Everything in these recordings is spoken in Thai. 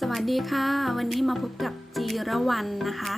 สวัสดีค่ะ วันนี้มาพบกับจีระวันนะคะ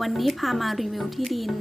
วันนี้พามารีวิวที่ดิน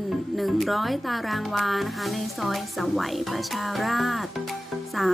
100 ตารางวานะคะ ในซอยสวัยประชาราษฎร์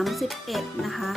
31 นะคะ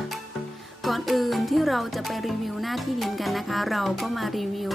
ก่อนอื่นที่เราจะไปรีวิวหน้าที่ดินกันนะคะ เราก็มารีวิว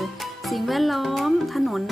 สิ่งแวดล้อมถนน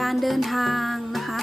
การเดินทางนะคะ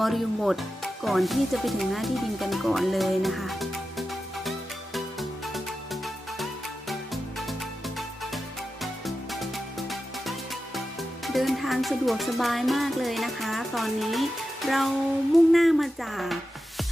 บริบทก่อนที่จะไปถึงหน้าที่ดินกันก่อนเลยนะคะางสะดวกสบายมากเลยนะคะ ตอนนี้เรามุ่งหน้ามาจาก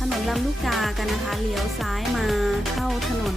ถนนลำลูกกากันนะคะเลี้ยวซ้ายมาเข้าถนน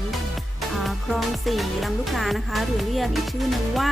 คลองสี่ลำลูกกานะคะ หรือเรียกอีกชื่อหนึ่งว่า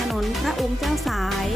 ถนนพระองค์เจ้าสาย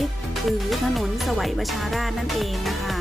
หรือถนนสวัยประชาราชนั่นเองนะคะ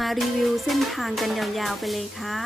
มารีวิวเส้นทางกันยาวๆไปเลยค่ะ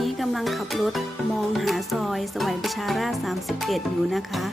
นี้กำลังขับรถมองหาซอยสวัยประชาราษฎร์31 อยู่นะคะ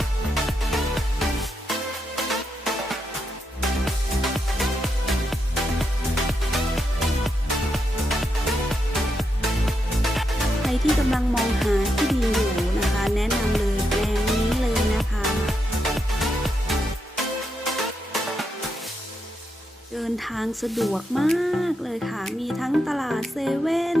างสะดวกมากเลยค่ะ มีทั้งตลาดเซเว่น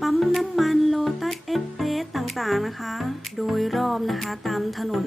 ปั๊มน้ำมันโลตัสเอ็กเพรสต่างๆนะคะ โดยรอบนะคะตามถนน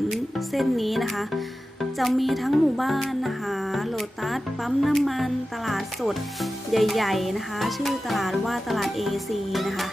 เส้นนี้นะคะ จะมีทั้งหมู่บ้านนะคะโลตัส ปั๊มน้ำมัน ตลาดสดใหญ่ ๆนะคะ ชื่อตลาดว่าตลาด AC นะคะ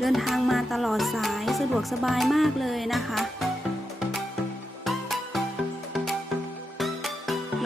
เดินทางมาตลอดสายสะดวกสบายมากเลยนะคะ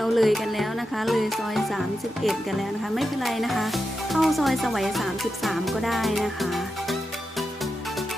เราเลยกันแล้วนะคะ เลยซอย 31 กันแล้วนะคะ ไม่เป็นไรนะคะ เข้าซอยสวัย 33 ก็ได้นะคะ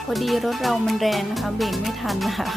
พอดีรถเรามันแรงนะคะเบรกไม่ทันนะคะ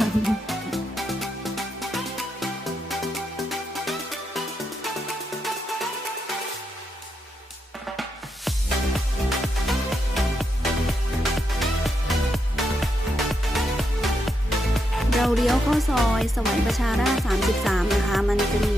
เราเลี้ยวเข้าซอยสวัยประชาราษฎร์33 นะคะ มันจะมี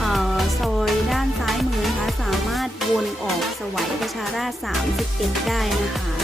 อ่อซอยด้านซ้ายมือนะคะสามารถวนออกสวัยประชาราษฎร์31 ได้นะคะ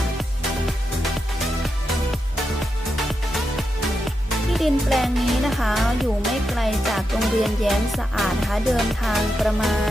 ที่ดินแปลงนี้นะคะอยู่ไม่ไกลจากโรงเรียนแย้มสะอาดนะคะเดินทางประมาณ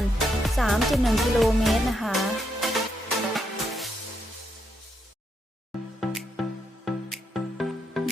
3.1 กิโลเมตรนะคะ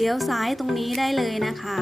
เลี้ยวซ้ายตรงนี้ได้เลยนะคะ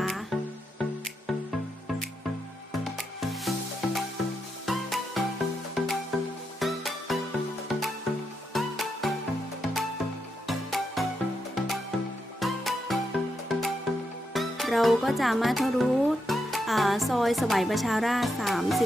เราก็จะมาทะลุอ่าซอยสวัยประชาราษฎร์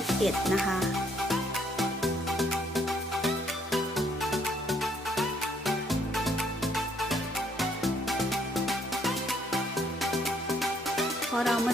31 นะคะ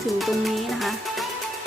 ถึงตรงนี้นะคะ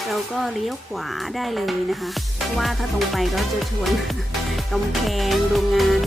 เราก็เลี้ยวขวาได้เลยนะคะ เพราะว่าถ้าตรงไปก็จะชวนกำแพงโรงงาน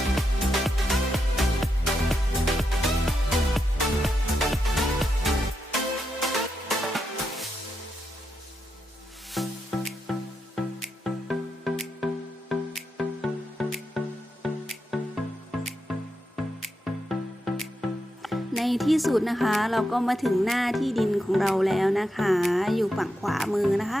ที่สุดนะคะ เราก็มาถึงหน้าที่ดินของเราแล้วนะคะ อยู่ฝั่งขวามือนะคะ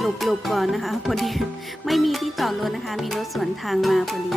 หลบๆก่อนนะคะพอดีไม่มีที่จอดรถนะคะ มีรถสวนทางมาพอดี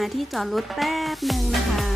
หาที่จอดรถแป๊บหนึ่งนะคะ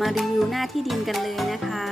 มารีวิวหน้าที่ดินกันเลยนะคะ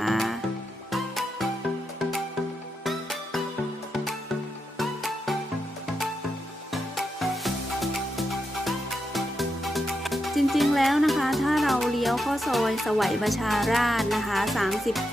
จริงๆ แล้วนะคะถ้าเราเลี้ยวเข้าซอยสวัยประชาราษฎร์นะคะ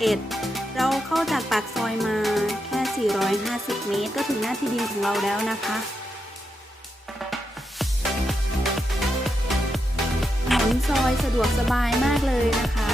31 เราเข้าจากปากซอยมาแค่ 450 เมตร ก็ถึงหน้าที่ดินของเราแล้วนะคะ อยสะดวกสบายมากเลยนะคะ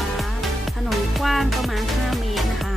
ถนนกว้างประมาณ 5 เมตรนะคะ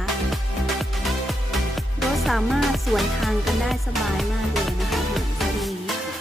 รถสามารถสวนทางกันได้สบายมากเลยนะคะถนนเส้นนี้ค่ะ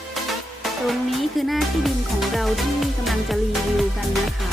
ตรงนี้คือหน้าที่ดินของเราที่กำลังจะรีวิวกันนะคะ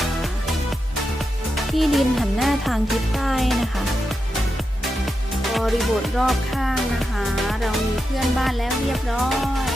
ที่ดินหันหน้าทางทิศใต้นะคะบริบทรอบข้างนะคะ เรามีเพื่อนบ้านแล้วเรียบร้อย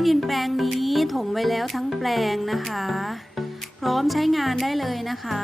ที่ดินแปลงนี้ถมไว้แล้วทั้งแปลงนะคะ พร้อมใช้งานได้เลยนะคะ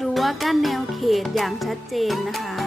รั้วกั้นแนวเขตอย่างชัดเจนนะคะ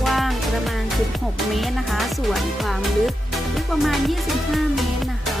กว้างประมาณ 16 เมตรนะคะ ส่วนความลึกลึกประมาณ 25 เมตรนะคะ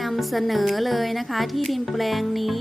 นำเสนอเลยนะคะที่ดินแปลงนี้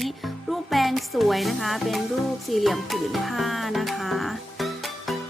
รูปแปลงสวยนะคะ เป็นรูปสี่เหลี่ยมผืนผ้านะคะ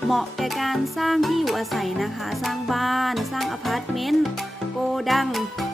เหมาะแก่การสร้างที่อยู่อาศัยนะคะ สร้างบ้าน สร้างอพาร์ตเมนต์ โกดัง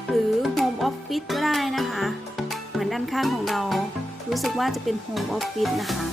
หรือ ออฟฟิศก็ได้นะคะ เหมือนด้านข้างของเรารู้สึกว่าจะเป็นโฮมออฟฟิศนะคะ